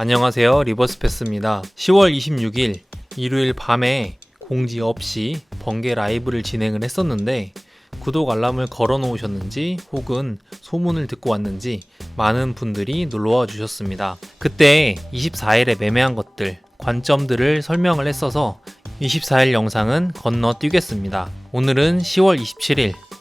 안녕하세요. 리버스패스입니다. 10월 26일 일요일 밤에 공지 없이 번개 라이브를 진행을 했었는데 구독 알람을 걸어 놓으셨는지 혹은 소문을 듣고 왔는지 많은 분들이 놀러와 주셨습니다. 그때 24일에 매매한 것들, 관점들을 설명을 했어서 24일 영상은 건너뛰겠습니다. 오늘은 10월 27일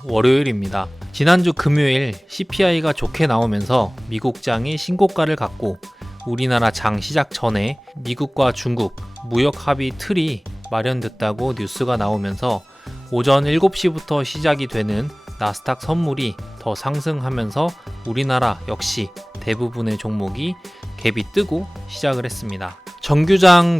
월요일입니다. 지난주 금요일 CPI가 좋게 나오면서 미국장이 신고가를 갖고 우리나라 장 시작 전에 미국과 중국 무역 합의 틀이 마련됐다고 뉴스가 나오면서 오전 7시부터 시작이 되는 나스닥 선물이 더 상승하면서 우리나라 역시 대부분의 종목이 갭이 뜨고 시작을 했습니다. 정규장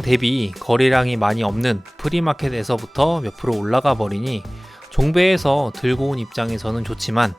대비 거래량이 많이 없는 프리마켓에서부터 몇 프로 올라가 버리니 종배에서 들고 온 입장에서는 좋지만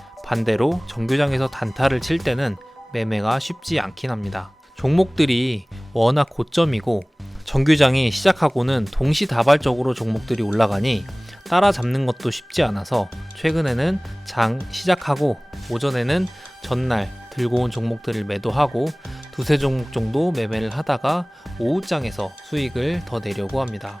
반대로 정규장에서 단타를 칠 때는 매매가 쉽지 않긴 합니다. 종목들이 워낙 고점이고 정규장이 시작하고는 동시다발적으로 종목들이 올라가니 따라잡는 것도 쉽지 않아서 최근에는 장 시작하고 오전에는 전날 들고 온 종목들을 매도하고 두세 종목 정도 매매를 하다가 오후장에서 수익을 더 내려고 합니다.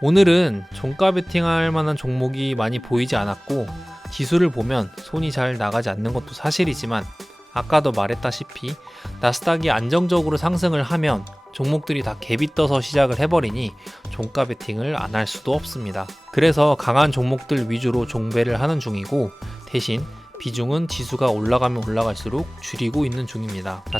오늘은 종가 베팅할 만한 종목이 많이 보이지 않았고 지수를 보면 손이 잘 나가지 않는 것도 사실이지만 아까도 말했다시피 나스닥이 안정적으로 상승을 하면 종목들이 다 갭이 떠서 시작을 해버리니 종가 베팅을 안 할 수도 없습니다. 그래서 강한 종목들 위주로 종배를 하는 중이고 대신 비중은 지수가 올라가면 올라갈수록 줄이고 있는 중입니다. 자,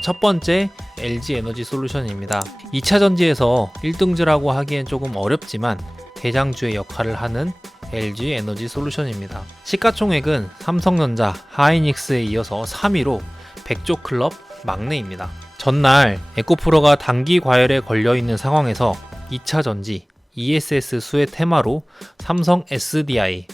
첫 번째 LG 에너지 솔루션입니다. 2차 전지에서 1등주라고 하기엔 조금 어렵지만 대장주의 역할을 하는 LG 에너지 솔루션입니다. 시가총액은 삼성전자, 하이닉스에 이어서 3위로 100조 클럽 막내입니다. 전날 에코프로가 단기 과열에 걸려 있는 상황에서 2차 전지 ESS 수의 테마로 삼성 SDI,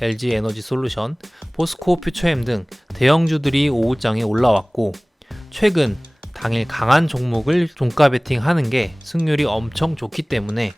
LG 에너지 솔루션, 포스코 퓨처엠 등 대형주들이 오후장에 올라왔고 최근 당일 강한 종목을 종가 베팅하는 게 승률이 엄청 좋기 때문에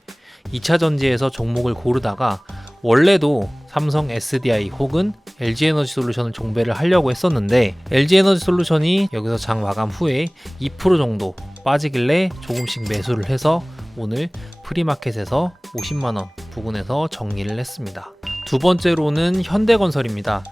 2차 전지에서 종목을 고르다가 원래도 삼성 SDI 혹은 LG 에너지 솔루션을 종배를 하려고 했었는데 LG 에너지 솔루션이 여기서 장 마감 후에 2% 정도 빠지길래 조금씩 매수를 해서 오늘 프리마켓에서 50만원 부근에서 정리를 했습니다. 두 번째로는 현대건설입니다.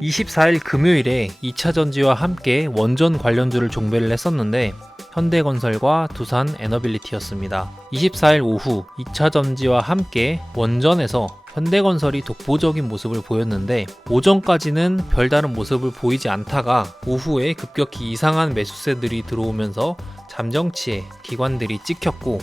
24일 금요일에 2차 전지와 함께 원전 관련주를 종배를 했었는데 현대건설과 두산 에너빌리티였습니다. 24일 오후 2차 전지와 함께 원전에서 현대건설이 독보적인 모습을 보였는데 오전까지는 별다른 모습을 보이지 않다가 오후에 급격히 이상한 매수세들이 들어오면서 잠정치에 기관들이 찍혔고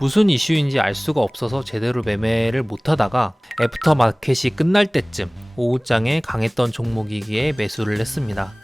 무슨 이슈인지 알 수가 없어서 제대로 매매를 못하다가 애프터 마켓이 끝날 때쯤 오후장에 강했던 종목이기에 매수를 했습니다.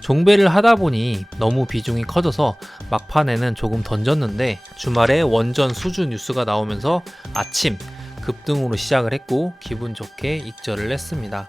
종배를 하다 보니 너무 비중이 커져서 막판에는 조금 던졌는데 주말에 원전 수주 뉴스가 나오면서 아침 급등으로 시작을 했고 기분 좋게 익절을 했습니다.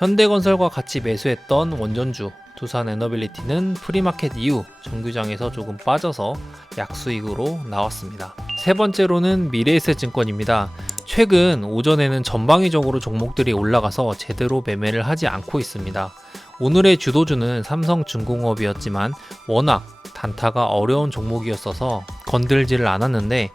현대건설과 같이 매수했던 원전주 두산 에너빌리티는 프리마켓 이후 정규장에서 조금 빠져서 약수익으로 나왔습니다. 세 번째로는 미래에셋증권입니다. 최근 오전에는 전방위적으로 종목들이 올라가서 제대로 매매를 하지 않고 있습니다. 오늘의 주도주는 삼성중공업이었지만 워낙 단타가 어려운 종목이었어서 건들지를 않았는데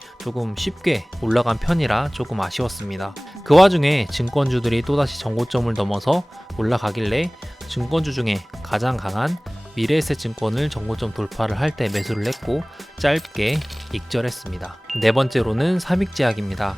조금 쉽게 올라간 편이라 조금 아쉬웠습니다. 그 와중에 증권주들이 또다시 정고점을 넘어서 올라가길래 증권주 중에 가장 강한 미래에셋 증권을 정고점 돌파를 할 때 매수를 했고 짧게 익절했습니다. 네 번째로는 삼익제약입니다.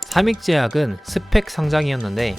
삼익제약은 스펙 상장이었는데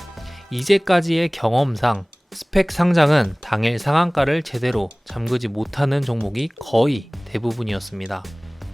이제까지의 경험상 스펙 상장은 당일 상한가를 제대로 잠그지 못하는 종목이 거의 대부분이었습니다.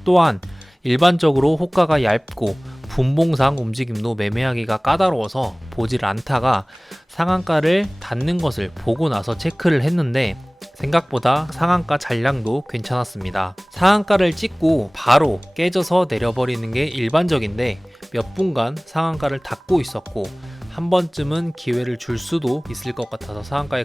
또한 일반적으로 호가가 얇고 분봉상 움직임도 매매하기가 까다로워서 보질 않다가 상한가를 닿는 것을 보고 나서 체크를 했는데 생각보다 상한가 잔량도 괜찮았습니다. 상한가를 찍고 바로 깨져서 내려버리는 게 일반적인데 몇 분간 상한가를 닫고 있었고 한 번쯤은 기회를 줄 수도 있을 것 같아서 상한가에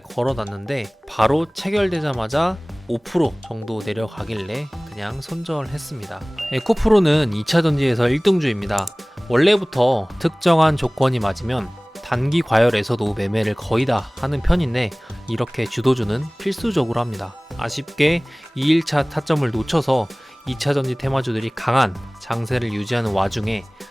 걸어놨는데 바로 체결되자마자 5% 정도 내려가길래 그냥 손절했습니다. 에코프로는 2차 전지에서 1등주입니다. 원래부터 특정한 조건이 맞으면 단기 과열에서도 매매를 거의 다 하는 편인데 이렇게 주도주는 필수적으로 합니다. 아쉽게 2일차 타점을 놓쳐서 2차 전지 테마주들이 강한 장세를 유지하는 와중에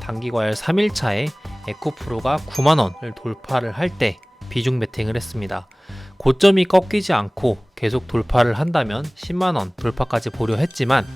단기 과열 3일차에 에코프로가 9만 원을 돌파를 할 때 비중 베팅을 했습니다. 고점이 꺾이지 않고 계속 돌파를 한다면 10만 원 돌파까지 보려 했지만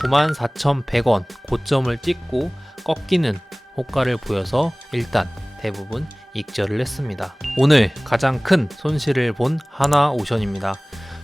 94,100원 고점을 찍고 꺾이는 호가를 보여서 일단 대부분 익절을 했습니다. 오늘 가장 큰 손실을 본 하나오션입니다.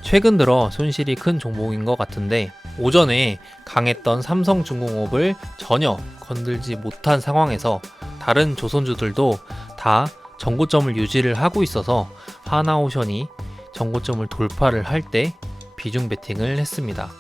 최근 들어 손실이 큰 종목인 것 같은데 오전에 강했던 삼성중공업을 전혀 건들지 못한 상황에서 다른 조선주들도 다 정고점을 유지를 하고 있어서 하나오션이 정고점을 돌파를 할 때 비중 베팅을 했습니다.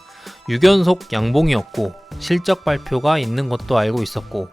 6연속 양봉이었고 실적 발표가 있는 것도 알고 있었고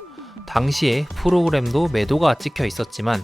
당시에 프로그램도 매도가 찍혀 있었지만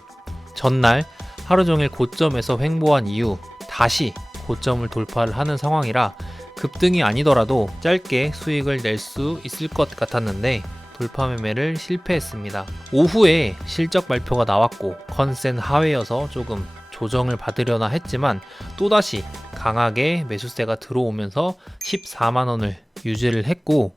전날 하루 종일 고점에서 횡보한 이후 다시 고점을 돌파를 하는 상황이라 급등이 아니더라도 짧게 수익을 낼 수 있을 것 같았는데 돌파 매매를 실패했습니다. 오후에 실적 발표가 나왔고 컨센 하회여서 조금 조정을 받으려나 했지만 또다시 강하게 매수세가 들어오면서 14만 원을 유지를 했고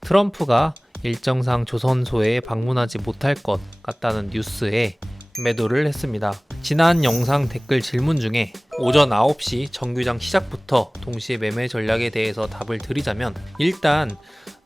트럼프가 일정상 조선소에 방문하지 못할 것 같다는 뉴스에 매도를 했습니다. 지난 영상 댓글 질문 중에 오전 9시 정규장 시작부터 동시에 매매 전략에 대해서 답을 드리자면 일단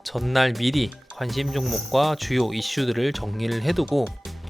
전날 미리 관심 종목과 주요 이슈들을 정리를 해두고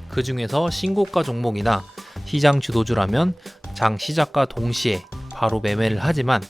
그 중에서 신고가 종목이나 시장 주도주라면 장 시작과 동시에 바로 매매를 하지만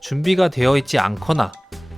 준비가 되어 있지 않거나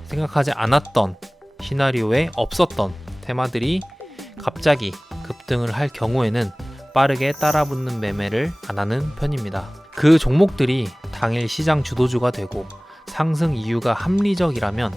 생각하지 않았던 시나리오에 없었던 테마들이 갑자기 급등을 할 경우에는 빠르게 따라붙는 매매를 안 하는 편입니다. 그 종목들이 당일 시장 주도주가 되고 상승 이유가 합리적이라면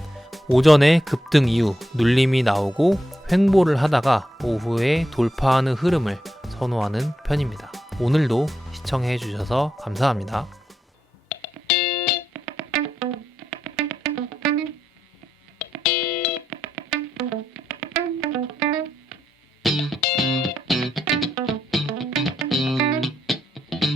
오전에 급등 이후 눌림이 나오고 횡보를 하다가 오후에 돌파하는 흐름을 선호하는 편입니다. 오늘도 시청해 주셔서 감사합니다.